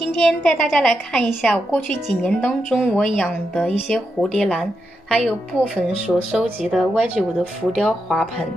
今天带大家来看一下过去几年当中我养的一些蝴蝶兰，还有部分所收集的 YG 五的浮雕花盆。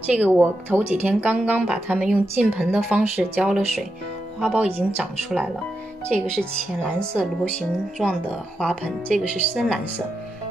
这个我头几天刚刚把它们用浸盆的方式浇了水，花苞已经长出来了。这个是浅蓝色螺形状的花盆，这个是深蓝色，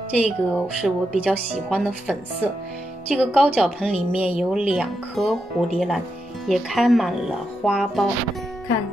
这个是我比较喜欢的粉色。这个高脚盆里面有两颗蝴蝶兰，也开满了花苞。看，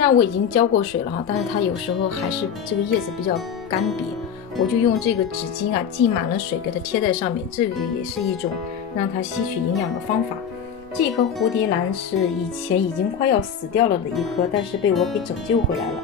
虽然我已经浇过水了哈，但是它有时候还是这个叶子比较干瘪，我就用这个纸巾啊浸满了水给它贴在上面，这个也是一种让它吸取营养的方法。这颗蝴蝶兰是以前已经快要死掉了的一颗，但是被我给拯救回来了。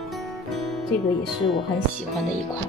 这个也是我很喜欢的一款。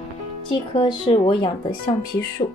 这棵是我养的橡皮树，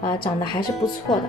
啊，长得还是不错的。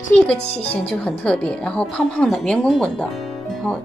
这个器型就很特别，然后胖胖的、圆滚滚的。然后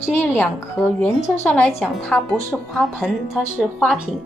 这两颗原则上来讲，它不是花盆，它是花瓶，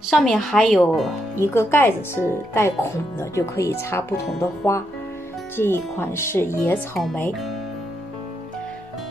上面还有一个盖子是带孔的，就可以插不同的花。这一款是野草莓。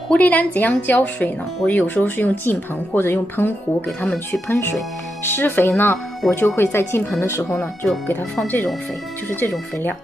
蝴蝶兰怎样浇水呢？我有时候是用浸盆或者用喷壶给它们去喷水。施肥呢，我就会在浸盆的时候呢，就给它放这种肥，就是这种肥料，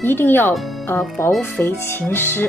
一定要呃薄肥勤施，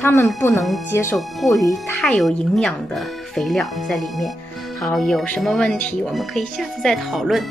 它们不能接受过于太有营养的肥料在里面。好，有什么问题我们可以下次再讨论。